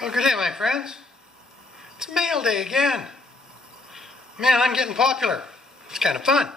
Well, good day, my friends. It's mail day again. Man, I'm getting popular. It's kind of fun.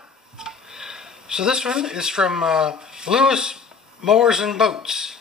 So this one is from uh, Lewis Mowers and Boats.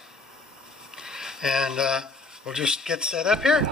And uh, we'll just get set up here.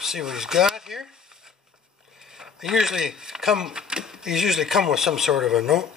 See what he's got here. They usually come. These usually come with some sort of a note.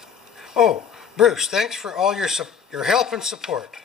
Oh, Bruce, thanks for all your your help and support.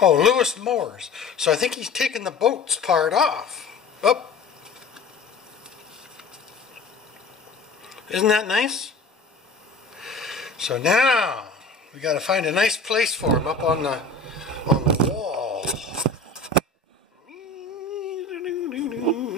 Oh, Lewis Mowers. So I think he's taken the boats part off. Up. Oh. Isn't that nice? So now we got to find a nice place for him up on the on the wall.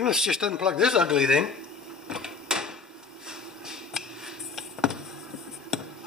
Let's just unplug this ugly thing.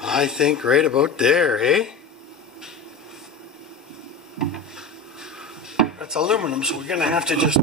I think right about there, eh? Aluminum, so we're going to have to just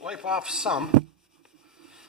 wipe off some.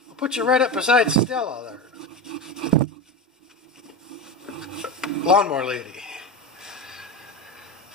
I'll put you right up beside Stella there. Lawnmower lady.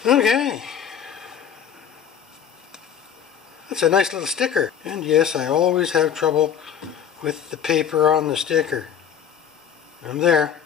Okay. That's a nice little sticker. And yes, I always have trouble with the paper on the sticker. I'm there.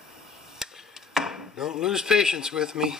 Don't lose patience with me.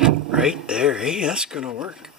Right there, hey, that's gonna work.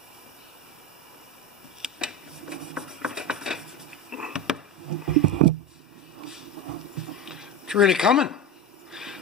It's really coming.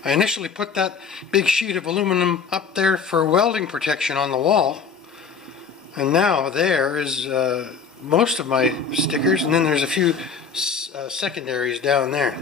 I initially put that big sheet of aluminum up there for welding protection on the wall. And now there is uh, most of my stickers, and then there's a few uh, secondaries down there.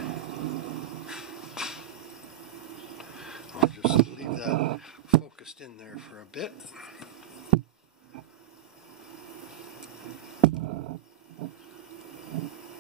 I'll just leave that focused in there for a bit.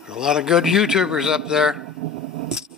A lot of good YouTubers up there.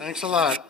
Thanks a lot.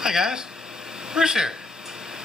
Hi guys, Bruce here.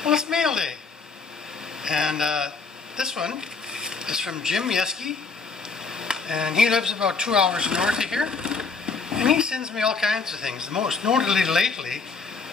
Well, it's mail day. And uh, this one is from Jim Yeski. And he lives about two hours north of here. And he sends me all kinds of things. The most notably lately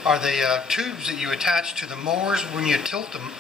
are the uh, tubes that you attach to the mowers when you tilt them.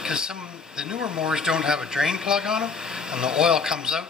Because some the newer mowers don't have a drain plug on them. And the oil comes out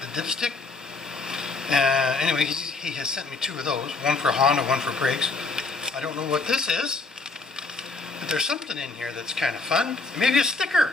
the dipstick. Uh, anyway, he has sent me two of those, one for Honda, one for Briggs. I don't know what this is, but there's something in here that's kind of fun. Maybe a sticker.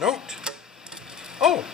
note. Oh,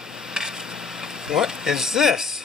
what is this?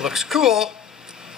Looks cool.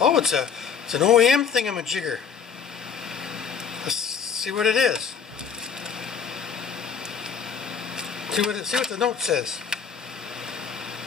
Oh, it's a it's an OEM thingamajigger. Let's see what it is. See what it, see what the note says.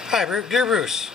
Hi, dear Bruce.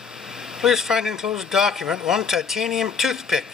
Please find enclosed document one titanium toothpick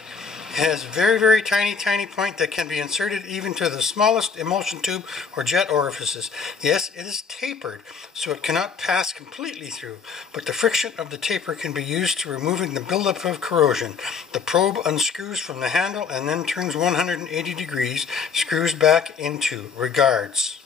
has very, very tiny, tiny point that can be inserted even to the smallest emulsion tube or jet orifices. Yes, it is tapered, so it cannot pass completely through, but the friction of the taper can be used to removing the buildup of corrosion. The probe unscrews from the handle and then turns 180 degrees, screws back into. Regards.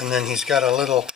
And then he's got a little,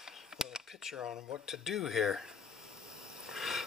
little picture on what to do here.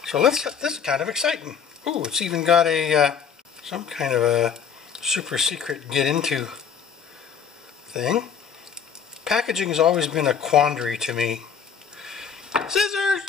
So let's, this is kind of exciting. Ooh, it's even got a, uh, some kind of a super secret get into thing. Packaging has always been a quandary to me. Scissors!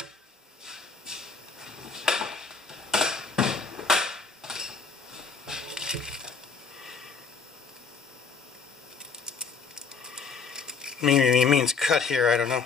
Maybe he means cut here, I don't know.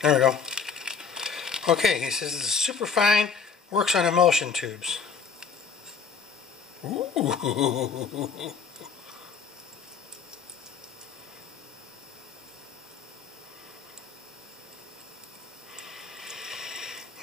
There we go. Okay, he says it's super fine Works on emulsion tubes. Ooh.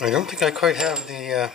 I don't think I quite have the, uh...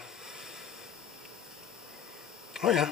oh yeah.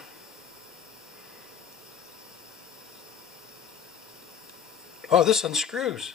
Oh, this unscrews.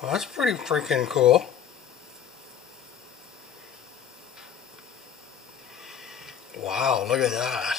Well, that's pretty freaking cool. Look at that.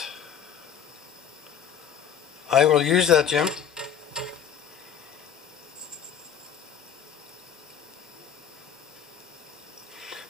I will use that, Jim.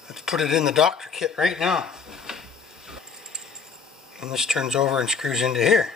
Let's put it in the doctor kit right now. And this turns over and screws into here.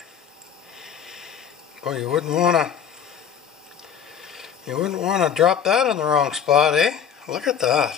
Oh, you wouldn't want to you wouldn't want to drop that in the wrong spot, eh? Look at that.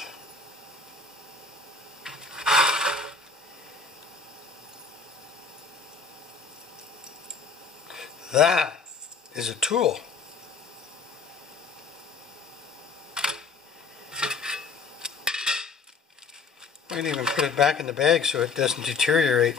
That is a tool. Might even put it back in the bag so it doesn't deteriorate.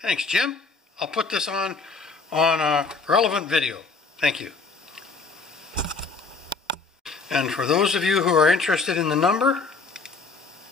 Thanks, Jim. I'll put this on on a relevant video. Thank you. And for those of you who are interested in the number,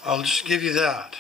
I'll just give you that.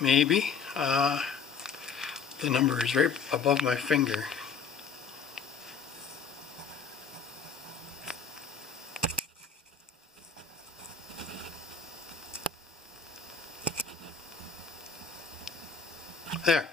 Maybe. Uh, the number is right above my finger. There.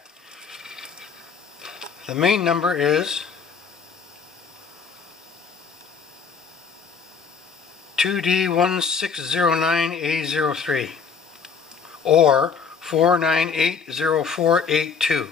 The main number is 2D1609A03 or 4980482.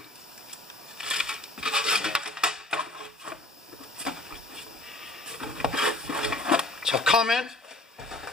So comment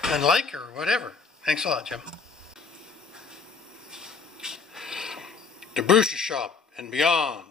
and like or whatever. Thanks a lot, Jim. The Bruce's Shop and beyond.